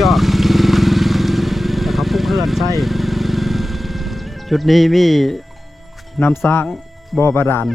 ยอดแล้วเขาพุ่งเฮือนใช่จุดนี้มีน้ำสร้างบ่อบาดาล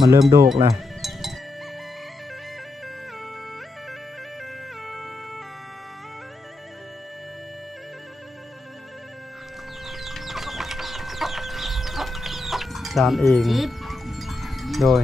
มันเริ่มโดกแล้วจานเอง โดย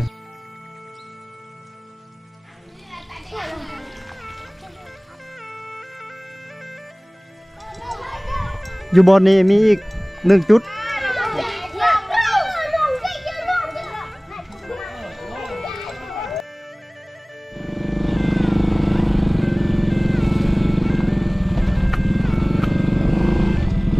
อยู่บนนี้มีอีกหนึ่งจุด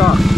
ย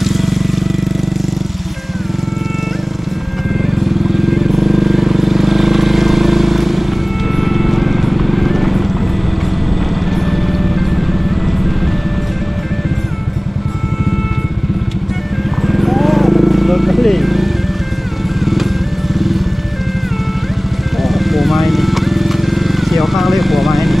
ข้างเลยหัวไม้นี่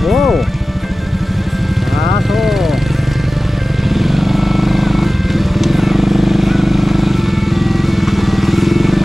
โอ้สาธุ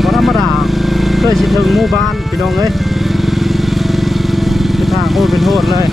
ก็ธรรมดาเพื่อสิถึงหมู่บ้านพี่น้องเอ้ยทางโคตรเป็นโทษเลย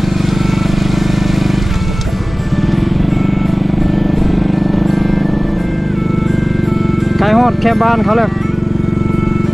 ลฮอดแค่บ้านเขาเลย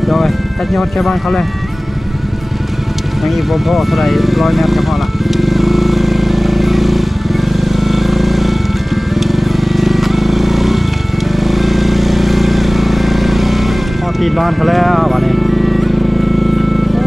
จอยไกลฮอดแค่บ้านเขาเลยยังอีกบ่พอเท่าไหรร้อยเมตรก็พอละฮอดตีนบ้านเขาแล้ววันนี้โอ้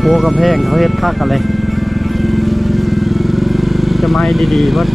โหกำแพงเขาเฮ็ดคักกันเลย จะไม้ดีๆเพิ่น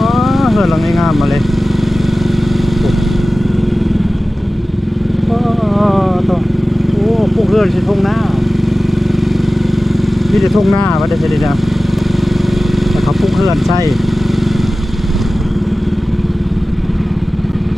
อ๋อเฮือนหลังงามๆมาเลยโอ้ตัว โอ้พวกเฮือนสิทงหน้ามีแต่ทงหน้าว่าได้สิได้จ้ะแต่เขาพวกเฮือนใช่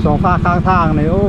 สองฟ้าข้างทางเลยโอ้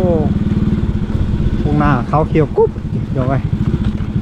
ทงหน้าเขาเขียวกุ๊บเดี๋ยวไว้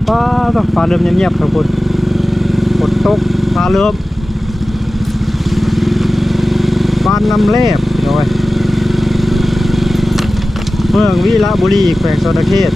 ป้าต้องฟ้าเริ่มเงียบๆครับคุณฝนตกฟ้าเริ่มบ้านน้ำเล็บโดยเมืองวิระบุรีแขวงสนเขต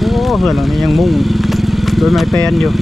โอ้ เหือนหลังนี้ยังมุ่งโดยไม้แปลนอยู่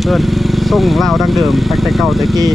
เพื่อนส่งเล่าดังเดิมตั้งแต่เก่าแต่กี้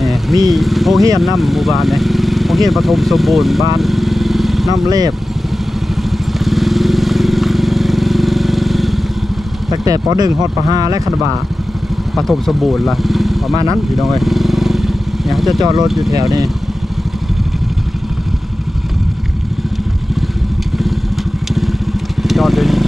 มมีโรงเรียนน้ำหมู่บ้านเนี่ยโรงเรียนปฐมสมบูรณ์บ้านน้ำเล็บตั้งแต่ป .1 ฮอดป .5 และคันบาปฐมสมบูรณ์ละประมาณนั้นพี่น้องเอ้ยเนี่ยเขาจะจอดรถอยู่แถวนี้ อดอยู่นี่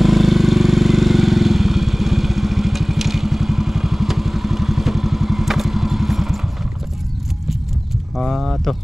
อ่าตัว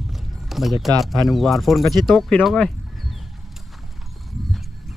บรรยากาศภายในหมู่บ้านฝนกระชิตกพี่น้องเอ้ย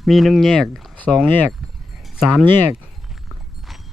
มีหนึ่งแยกสองแยกสามแยก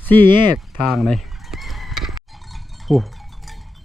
สี่แยกทางเลยโอ้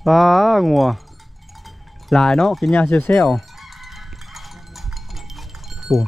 ปลางัวหลายเนาะกินยาเซลเซลโอ้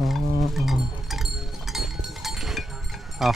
อเอา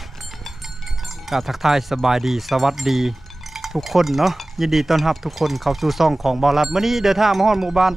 กาทักทายสบายดีสวัสดีทุกคนเนาะยินดีต้อนรับทุกคนเข้าสู่ซ่องของบอลัดเมื่อนี้เดินทางมาฮอดหมู่บ้าน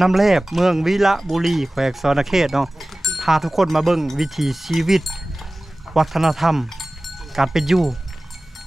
น้ำแลบเมืองวิระบุรีแขวงสอนเขตเนาะพาทุกคนมาเบิ่งวิถีชีวิต วัฒนธรรม การเป็นอยู่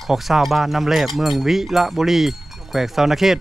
ของชาวบ้านน้ำแลบเมืองวิระบุรีแขวงสอนเขต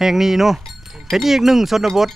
แห่งนี้เนาะเป็นอีกหนึ่งชนบท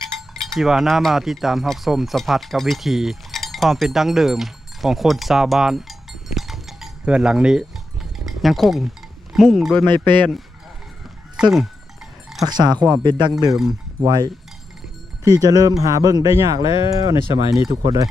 ที่ว่าน่ามาติดตามรับชมสัมผัสกับวิถีความเป็นดั้งเดิมของคนชาวบ้าน เพื่อนหลังนี้ ยังคงมุ่งโดยไม้เป็น ซึ่งรักษาความเป็นดั้งเดิมไว้ ที่จะเริ่มหาเบิ่งได้ยากแล้วในสมัยนี้ทุกคนเลย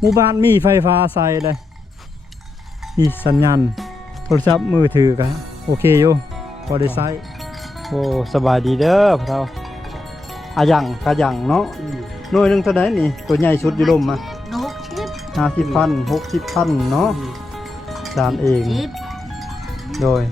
หมู่บ้านมีไฟฟ้าใส่เลยมีสัญญาณโทรศัพท์มือถือกันโอเคอยู่พอได้ใช้โอ้สบายดีเด้อพวกเราอายังกะยังเนาะหน่วยหนึ่งเท่าไหร่นี่ ตัวใหญ่สุดอยู่ลมอะนกชิบ ห้าสิบพันหกสิบพันเนาะสามเองชิบโดย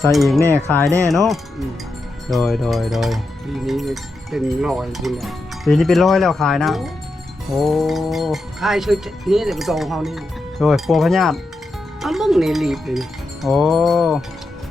ใส่เองแน่ขายแน่เนาะอืมโดยโดยโดยปีนี้เป็นรอยบุญเนี่ยปีนี้เป็นร้อยแล้วขายนะ โอ้ค่ายช่วยนี่แต่โตเขานี่โดยปัวพญาตเอามึงในรีบเลยโอ้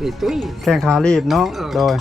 นี่ตุ้ยแข้งขารีบเนาะเออโดย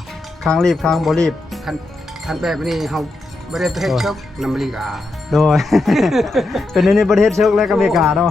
ข้างรีบข้างบ่รีบคันคันแบบนี้เขา ไม่ได้ไปเฮ็ดชกนำริกาโดย เป็นในประเทศเชิกและก็อเมริกาเนาะ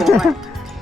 บอกว่า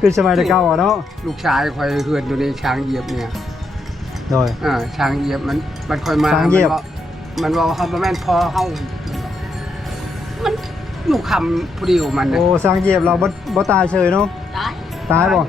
คือสมัยแต่เก่าอะเนาะลูกชายคอยเฮือนอยู่ในช้างเหยียบเนี่ยโดย อ่าช้างเหยียบมันมันคอยมาช้างเหยียบ มันว่ามันว่าเขาบ่แม่นพอเขามันอยู่คำผู้เดียวมันน่ะโอ้สร้างเหยียบเราบ่บ่ตายเฉยเนาะตายตายบ่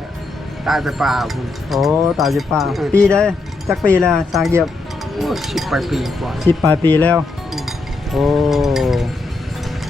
ตายแต่ป่าคุณโอ้ตายอยู่ป่าอืม ปีได้จักปีแล้วสร้างเหยียบโอ้ชิบไปปีกว่า สิบปลายปีแล้ว โอ้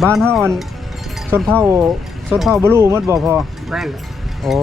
บ้านเฮาอันชนเผ่าชนเผ่าบ่รู้หมดบ่พอแม่นเลยโอ้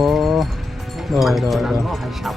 โดยโดยมันโดยก็ให้ฉับ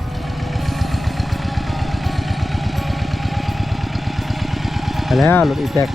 ไปแล้วรถอีแจ็ค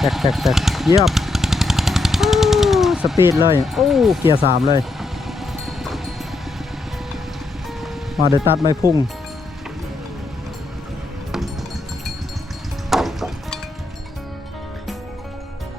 แจ็คแจ็คแจ็คเยียบอ้าวสปีดเลย โอ้เกียร์สามเลย มาเดี๋ยวตัดไม่พุ่ง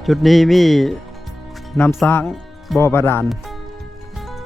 จุดนี้มีน้ำสร้างบ่อบาดาล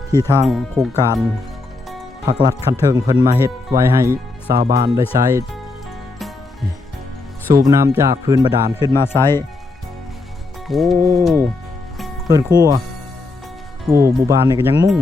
ที่ทางโครงการผักลัดคันเทิงเพิ่นมาเฮ็ดไว้ให้ชาวบ้านได้ใช้ สูบน้ำจากพื้นบาดาลขึ้นมาไซส์โอ้เพื่นครัวโอ้หมู่บ้านนี่ก็ยังมุ่ง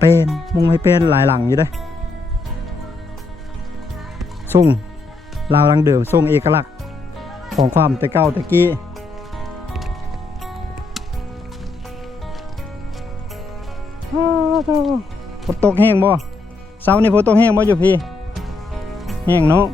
เป็นมุ่งให้เป็นหลายหลังอยู่เด้ยส่งลาวลังเดิมส่งเอกลักษณ์ของความแต่เก่าแต่กี้ ฝนตกแห้งบ่เสาร์นี่ฝนตกแห้งบ่อยู่พี่แแห้งเนาะ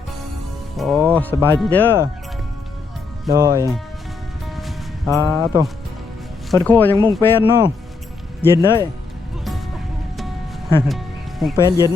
โอ้สบายดีเด้อโดยอ่าตัวเพิ่นโคยังมุ่งเป็นเนาะเย็นเลยมุ่งเป็นเย็น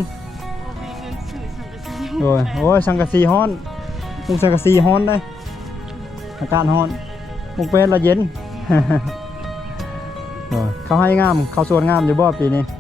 โดยโอ้ยสังกะสีฮ้อนมุ่งสังกะสีฮ้อนได้อากาศฮ้อนมุ่งเป็นละเย็นโดยเขาให้งาม เขาสวนงามอยู่บ่ปีนี้สิหลาย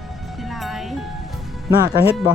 หน้ากระเฮ็ดบ่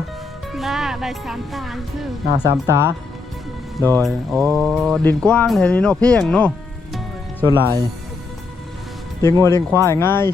หน้าได้สามตาซื่อหน้าสามตา โดยโอ้ดินกว้างแถวนี้เนาะเพียงเนาะส่วนหลายเลี้ยงงัวเลี้ยงควายง่าย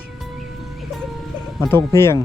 มันทงเพียง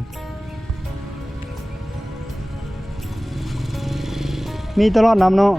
มีตลอดน้ำเนาะ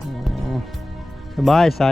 โอ้สบายใส่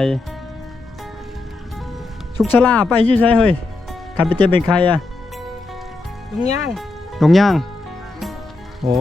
ชุกสลาไปชื่อใช่เฮ้ยขันไปเจอเป็นใครอะย่าง ดงย่างโอ้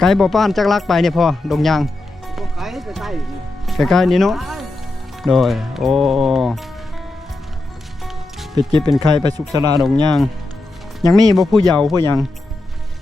ไกลบ่ป้านจักลักไปเนี่ยพอดงย่างพวกไก่ไปใต้ใกล้ๆนี้เนาะโดยโอ้เป็นจิตเป็นใครไปสุขสลาดงย่าง ยังมีบ่ผู้เยาว์ผู้หยัง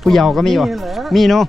ผู้เยาว์ก็มีบ่มีเนาะ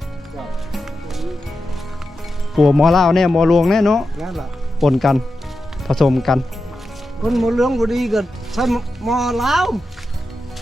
ปัวหมอลาวแน่หมอหลวงแน่เนาะนั่นล่ะปนกันผสมกันคนหมดเรื่องบ่ดีก็ใช้หมอลาว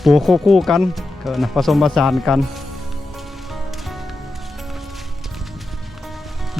ปัวคู่คู่กันเกิดนะผสมผสานกัน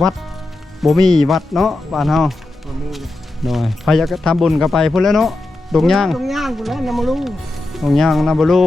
วัดบ่มีวัดเนาะบ้านเฮาบ่มีหน่อยใครอยากทำบุญก็ไปพุ่นแล้วเนาะดงย่างดงย่างพุ่นแล้วนำมาลูดงย่างนาบรู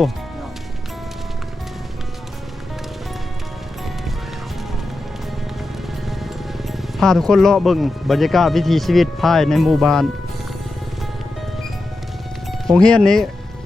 พาทุกคนเลาะเบิ่งบรรยากาศวิถีชีวิตภายในหมู่บ้านโรงเรียนนี้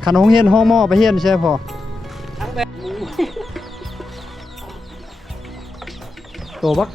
ขันโรงเรียนห้องหม้อไปเรียนใช่พอ ตัวบัก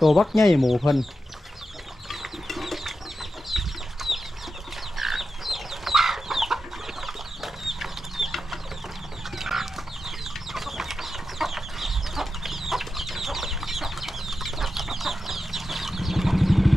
ตัวบักใหญ่หมูเพิ่น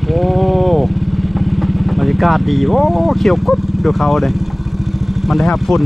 โอ้บรรยากาศดี โอ้ เขียวกุ๊บดูเขาเลย มันได้รับฝุ่น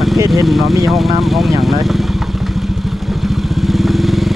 สังเกตเห้องน้ำห้องอย่างเลย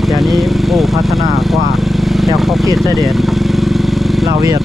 แต่นี้โอ้พัฒนากว่าแถวขอบเขตชายแดนลาวเวียด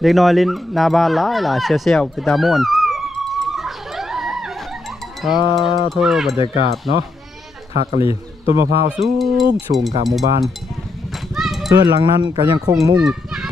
เด็กน้อยลินนาบานหลายหลายเซียวเซียวๆเป็นตาม่วนอ่าโทบรรยากาศเนาะคักอะลีต้นมะพร้าวสูงสูงกับหมู่บ้านเพื่อนหลังนั้นก็ยังคงมุ่ง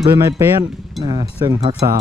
โดยไม้แป้นซึ่งรักษา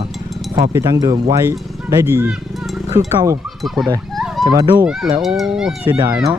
ความเป็นดังเดิมไว้ได้ดี คือเก่าทุกคนเลยแต่ว่าโดกแล้วโอ้เสียดายเนาะ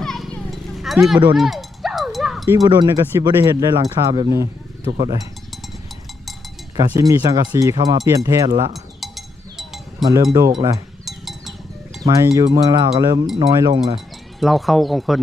อีกบดนอีกบดนเนี่ยก็สิบ่ได้เห็นได้หลังคาแบบนี้ ทุกคนเลยกาสิมีสังกะสีเข้ามาเปลี่ยนแทนละมันเริ่มโดกแล้วไม่อยู่เมืองลาวก็เริ่มน้อยลงแล้วเราเข้าของเพิ่น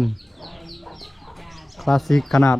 คลาสสิกขนาด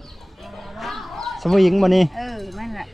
สมุหญิงมานี่เออนั่นแหละ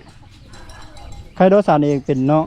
ใครโดยสารเองเป็นเนาะ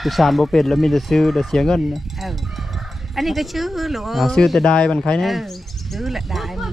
ผู้สารบ่เป็นแล้วมีแต่ซื้อแต่เสียเงินนะเอออันนี้ก็ชื่อหรือหาซื้อแต่ได้มันใครเอแน่อชื่อแหละได้มัน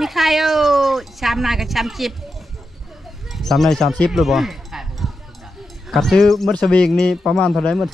มีใครเอาชามนายกับชามจิบสามในสามสิบเลยบ่กัดซื้อมัดสวิงนี่ประมาณเท่าไหร่มัด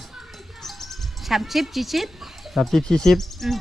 ชามจิบจีจิบสามสิบสี่สิบอืม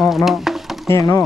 ออกเนาะแห้งเนาะ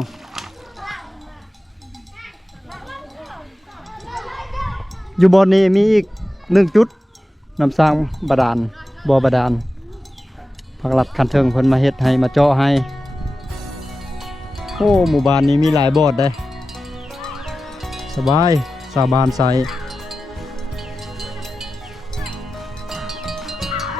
อยู่บนนี้มีอีกหนึ่งจุดน้ำสร้างบาดาลบ่อบาดาลพักหลัดคันเทิงเพิ่นมาเฮ็ดให้มาเจาะให้ โอ้หมู่บ้านนี้มีหลายบอดได้ สบายสาบานใส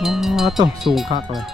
อ๋อต้องสูงคักเลย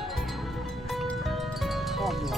ออกอยู่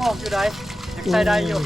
ออกอยู่ได้ยังใส่ได้อยู่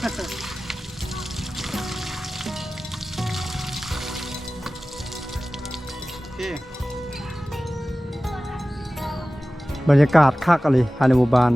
บรรยากาศคักอะไรภายในหมู่บ้าน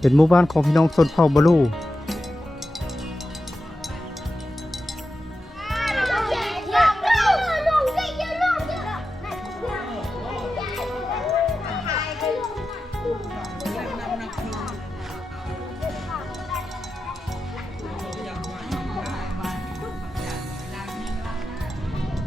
เป็นหมู่บ้านของพี่น้องชนเผ่าบาลู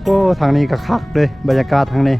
โอ้ทางนี้ก็คักเลยบรรยากาศทางนี้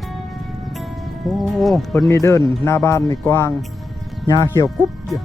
โอ้คนมีเดินหน้าบ้านมีกว้างหญ้าเขียวกุ๊บอยู่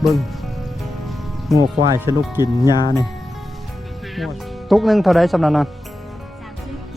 เบิ่งงัวควายสนุกกินหญ้านี่ตุกหนึงเท่าไรสำนักนั้น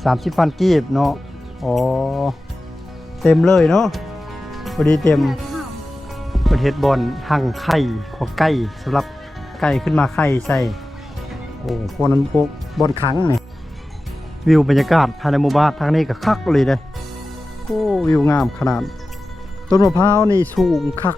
สามสิบพันกีบเนาะอ๋อเต็มเลยเนาะพอดีเต็มประเทศบอลหั่งไข่ของไก่สำหรับไก่ขึ้นมาไข่ใส่โอ้พวกนั้นพวกบอนขังนี่ วิวบรรยากาศภายในหมู่บ้านทางนี้ก็คักเลยเด้โอ้วิวงามขนาด ต้นมะพร้าวนี่สูงคัก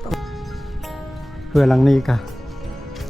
เพื่อหลังนี้กะ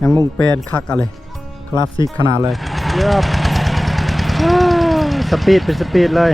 ยังมุ่งเป็นคักอะไรคลาสสิกขนาดเลยเยียบอ้าวสปีดเป็นสปีดเลย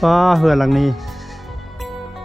ฟ้าเฮือหลังนี้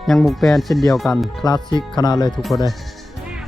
ยังมุ่งเป็นเช่นเดียวกัน คลาสสิกขนาดเลยทุกคนเลย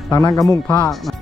หลังนั้นก็มุ่งภาคนะ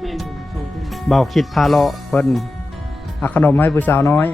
แม่นอยู่โซขึ้นเบาคิดพาเลาะเพิ่นอาขนมให้ผู้สาวน้อย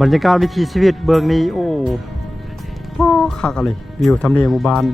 บรรยากาศวิถีชีวิตเบิงนี้ โอ้โอ้คักเลยวิวทำเลหมู่บ้าน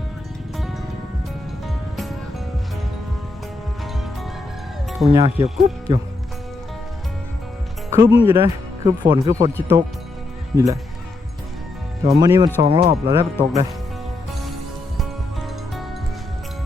ทุ่งหญ้าเขียวกุ๊บอยู่คึ้มอยู่เด้คือฝนคือฝนจิตกนี่แหละแต่ว่าเมื่อนี้มันสองรอบแล้วได้มันตกเลย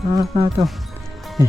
อ่าจ้านี่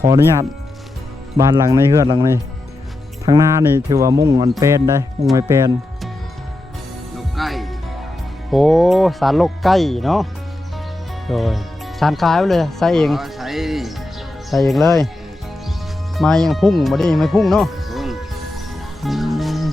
ขออนุญาตบ้านหลังในเฮือนหลังในทางหน้านี่ถือว่ามุ่งมันเป็นได้ มุ่งไม่เป็นนกไก่โอ้สารโลกไก่เนาะโดยสารขายไว้เลยใส่เองก็ใช้ใส่เองเลย มายังพุ่งมาได้ไม่พุ่งเนาะพุ่งอืม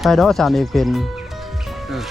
ใครดอกสารเองเป็นเออ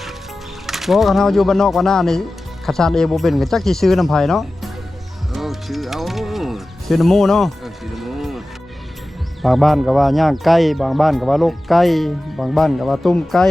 บอกกันเฮาอยู่บ้านนอกบ้านหน้านี่ขัดสารเองบ่เป็นก็จักสิซื้อน้ำไผเนาะเออชื่อเอา ซื้อน้ำหมูเนาะเออชื่อหมูบางบ้านก็ว่าย่างไก่บางบ้านก็ว่าโลกไก่บางบ้านก็ว่าตุ้มไก่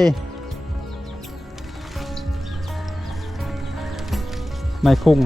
ไม่พุ่ง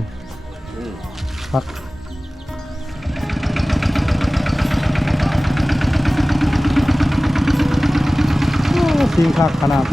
อืมพักโอ้สีคักขนาด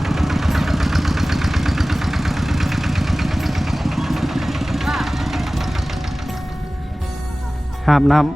หาบน้ำ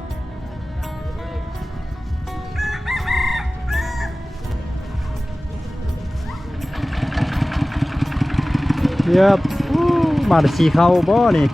เยียบโอ้มาแต่สีเข้าบ่นี่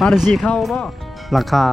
มาได้สีเข้าบ่หลังคา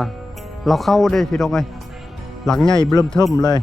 เราเข้าได้พี่น้องไงหลังใหญ่เริ่มเทิมเลย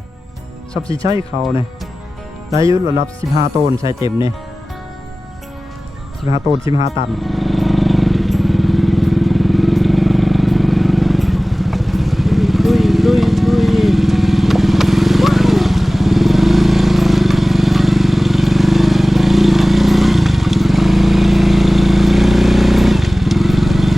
ซับสีใช้เขาเนี่ยได้อยุระดับ 15 ต้นใช้เต็มเนี่ย15 ต้น 15 ตัน